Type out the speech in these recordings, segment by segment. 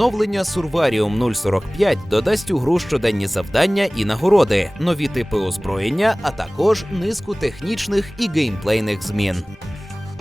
Оновлення Survarium 045 додасть у гру щоденні завдання і нагороди, нові типи озброєння, а також низку технічних і геймплейних змін.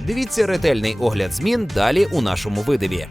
Дивіться ретельний огляд змін далі у нашому видиві.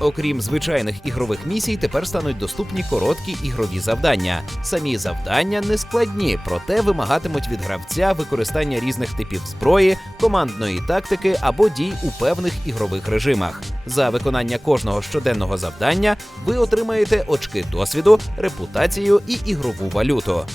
Окрім звичайних ігрових місій, тепер стануть доступні короткі ігрові завдання. Самі завдання не складні, проте вимагатимуть від гравця використання різних типів зброї, командної тактики або дій у певних ігрових режимах. За виконання кожного щоденного завдання ви отримаєте очки досвіду, репутацію і ігрову валюту.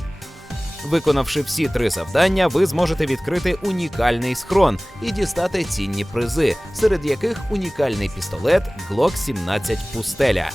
Виконавши всі три завдання, ви зможете відкрити унікальний схрон і дістати цінні призи, серед яких унікальний пістолет Glock 17 Пустеля.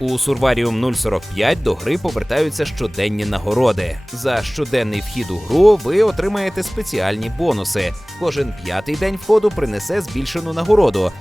У Survarium 045 до гри повертаються щоденні нагороди. За щоденний вхід у гру ви отримаєте спеціальні бонуси. Кожен п'ятий день входу принесе збільшену нагороду,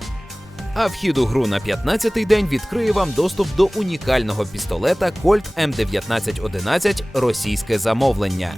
а вхід у гру на 15-й день відкриє вам доступ до унікального пістолета Colt M1911 російське замовлення.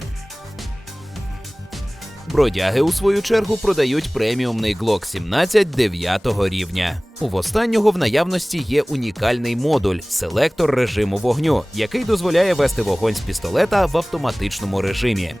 Бродяги, у свою чергу, продають преміумний Glock 17 9 рівня. У останнього в наявності є унікальний модуль селектор режиму вогню, який дозволяє вести вогонь з пістолета в автоматичному режимі.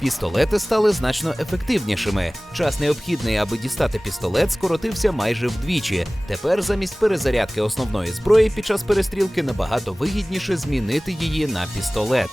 Пістолети стали значно ефективнішими. Час необхідний, аби дістати пістолет, скоротився майже вдвічі. Тепер замість перезарядки основної зброї під час перестрілки набагато вигідніше змінити її на пістолет.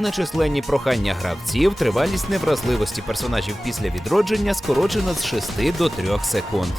На численні прохання гравців тривалість невразливості персонажів після відродження скорочена з 6 до 3 секунд.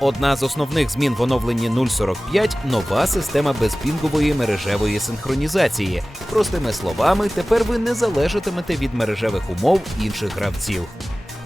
Одна з основних змін в оновленні 045 – нова система безпінгової мережевої синхронізації. Простими словами, тепер ви не залежатимете від мережевих умов інших гравців.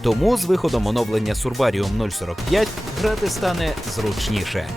Тому з виходом оновлення Survarium 045 грати стане зручніше.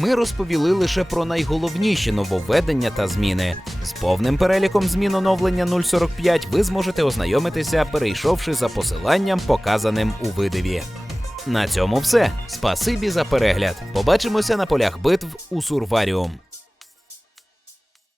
Ми розповіли лише про найголовніші нововведення та зміни. З повним переліком змін оновлення 045 ви зможете ознайомитися, перейшовши за посиланням, показаним у видиві. На цьому все. Спасибі за перегляд. Побачимося на полях битв у Сурваріум.